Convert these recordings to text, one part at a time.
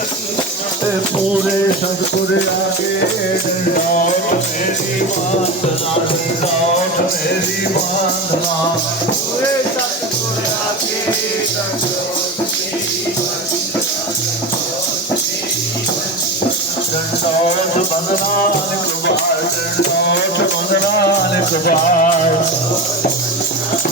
ਇਹ ਪੂਰੇ ਸੰਤਪੁਰ ਆ ਗਏ ਡੰਡਾਉਟ ਮੇਰੀ ਬਾਂਦਨਾ ਡੰਡਾਉਟ ਮੇਰੀ ਬਾਂਦਨਾ ਪੂਰੇ ਸੰਤਪੁਰ ਆ ਗਏ ਡੰਡਾਉਟ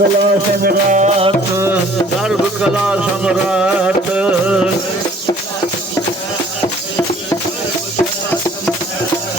कला सम्राट सर्व कला सम्राट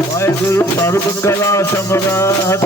वाहेगुरु सर्व कला सम्राट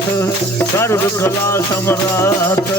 सर्व कला सम्राट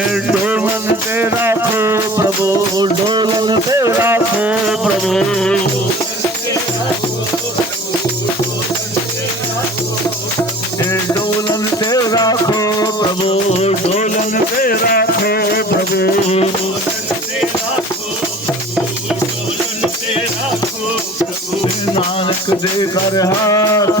ਕਰ ਹਾਥ,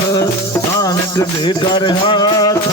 ਨਾਨਕ ਦੇ ਕਰ ਹਾਥ।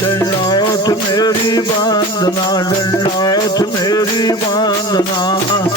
ਡੰਡੌਤ ਮੇਰੀ ਬਾਂਦਨਾ ਡੰਡੌਤ ਮੇਰੀ ਬਾਂਦਨਾ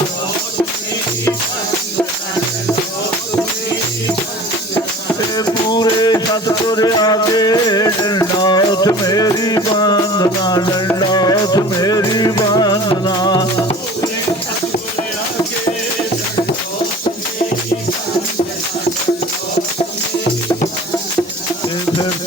ਤੇ ਪੂਰੇ ਸਤਿਗੁਰ ਆਗੇ ਡੰਡੌਤ ਮੇਰੀ ਬਾਂਦਨਾ ਡੰਡੌਤ ਮੇਰੀ ਬਾਂਦਨਾ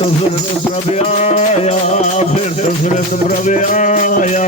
फिर प्रव्याया फिर प्रव्याया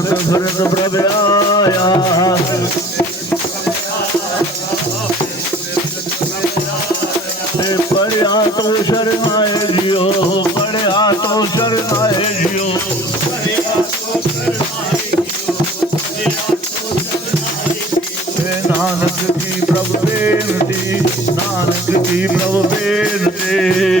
ਨਾਨਕ ਕੀ ਪ੍ਰਭ ਬੇਨਤੀ, ਨਾਨਕ ਕੀ ਪ੍ਰਭ ਬੇਨਤੀ?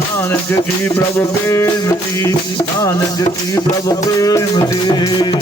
ਨਾਨਕ ਕੀ ਪ੍ਰਭ ਬੇਨਤੀ, ਨਾਨਕ ਕੀ ਪ੍ਰਭ ਬੇਨਤੀ?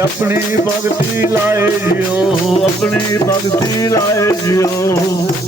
ਆਪਣੀ ਭਗਤੀ ਲਾਏ ਜਿਓ, ਆਪਣੀ ਭਗਤੀ ਲਾਏ ਜਿਓ।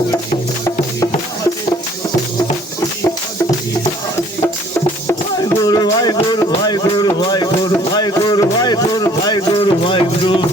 ਵਾਹਿਗੁਰੂ ਵਾਹਿਗੁਰੂ ਵਾਹਿਗੁਰੂ ਵਾਹਿਗੁਰੂ ਵਾਹਿਗੁਰੂ ਵਾਹਿਗੁਰੂ ਵਾਹਿਗੁਰੂ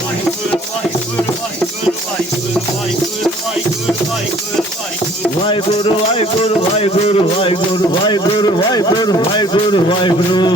ਵਾਹਿਗੁਰੂ ਵਾਹਿਗੁਰੂ ਵਾਹਿਗੁਰੂ ਵਾਹਿਗੁਰੂ ਵਾਹਿਗੁਰੂ ਵਾਹਿਗੁਰੂ ਵਾਹਿਗੁਰੂ ਵਾਹਿਗੁਰੂ ਵਾਹਿਗੁਰੂ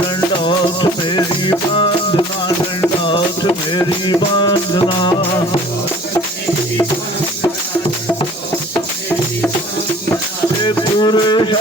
ਡੰਡੌਤ ਮੇਰੀ ਬਾਂਦਨਾ ਡੰਡੌਤ ਮੇਰੀ ਬਾਂਦਨਾ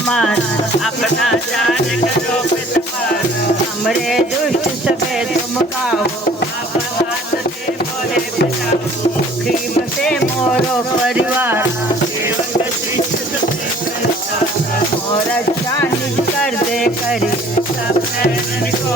हमार, अपना जान करो हमरे दुष्ट सबे तुम काओ मोरो परिवार। और अच्छा कर दे करी, सबको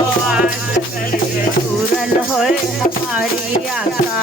पूरन होए हमारी आशा।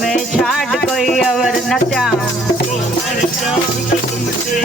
मैं छाट कोई और न चाहूँ।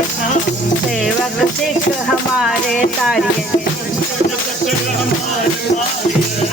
सेवक सिख हमारे तारिये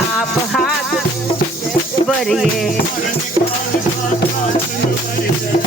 आप हाथ भरिए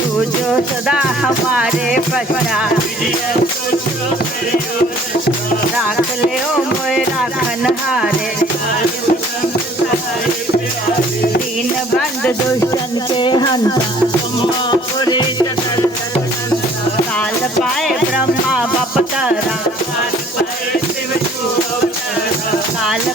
तू जो सदा हमारे पश्चात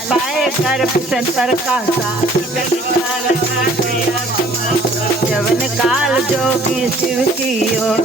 पाए कर पर का जवन काल जोगी शिव की हो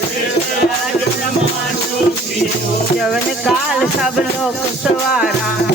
जवन काल सब लोग सवारा।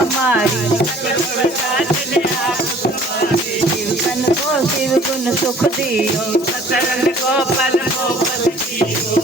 हमारी। जीवन को शिव गुण सुख दियो।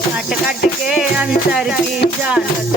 कट कट के अंतर की जानत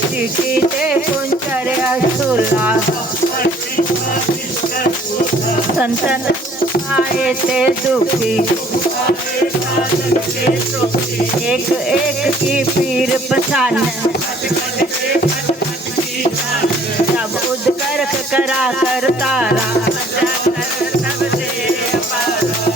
सीखीते कुंचर असुला संतन आए थे दुखी। एक एक की पीर पछान। दर्द करा कर तारा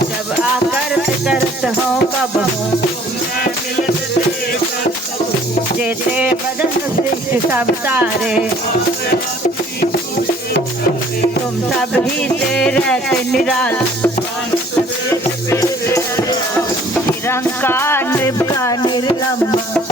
जब आकर करत हो कब हो जेते बदन सृष्टि सब तारे। तुम सब ही से रहते निराल। निरंकार निर्लम्बा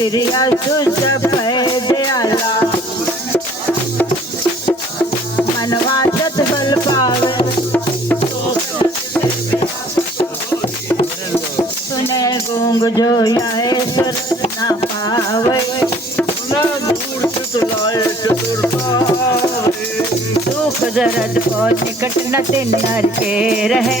टिकट न तिन के रहे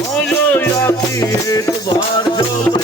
बोलो या पीर बार जो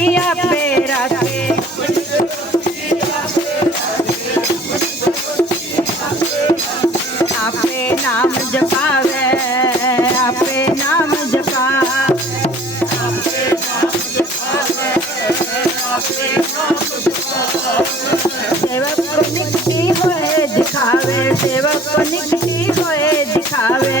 सेवक को निकटी होए दिखावे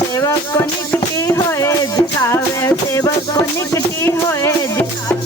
सेवक को निकटी होए दिखावे सेवक को निकटी होए दिखावे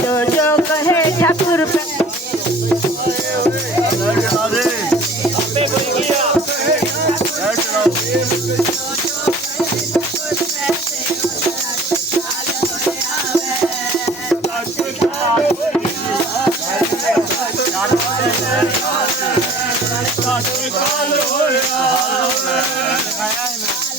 जो जो कहे ठाकुर पे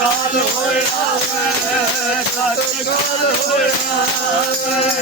ਕਾਲ ਹੋਇਆ ਸਤਿ ਕਾਲ ਹੋਇਆ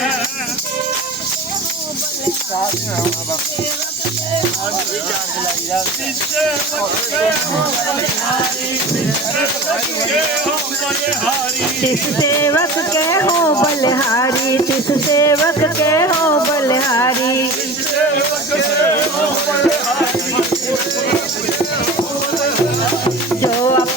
तिस सेवक के हो बलिहारी तिस सेवक के हो बलिहारी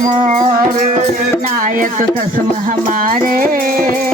हमारे। नायक खसम हमारे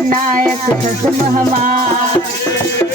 नायक खसम हमारे।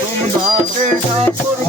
तुम दाते ठाकुर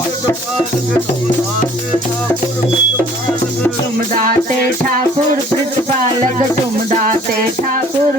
तुम दाते ठाकुर प्रतिपालक तुम दाते ठाकुर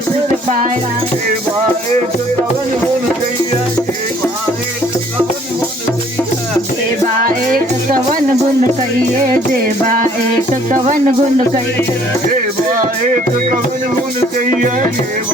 कवन गुण गैया देवा एक कवन गुण कहिए। देवा एक कवन गुण कहिए एक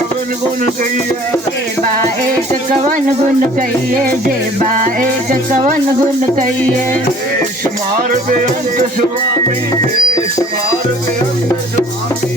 कवन गुण देवा एक कवन गुण कहिए देवा एक कवन गुण कहिए। देश मार बेअंत स्वामी देश मार बेअंत स्वामी। देश शुमार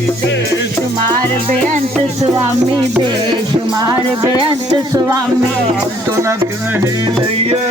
बेअंत स्वामी बेशुमार बेअंत स्वामी अंत न नहीं लइया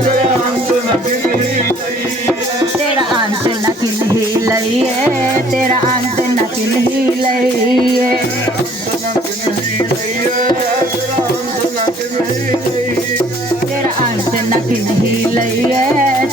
ते अंत न नहीं लइया तेरा अंत न किन्ही लइए तेरा अंत न किन्ही लइए तेरा अंत न किन्ही लइए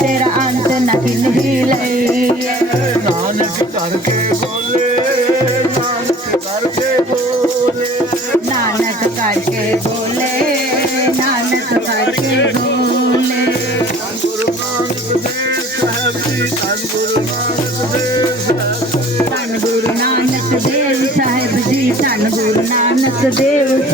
तेरा अंत न किन्ही लइए नानक करके बोले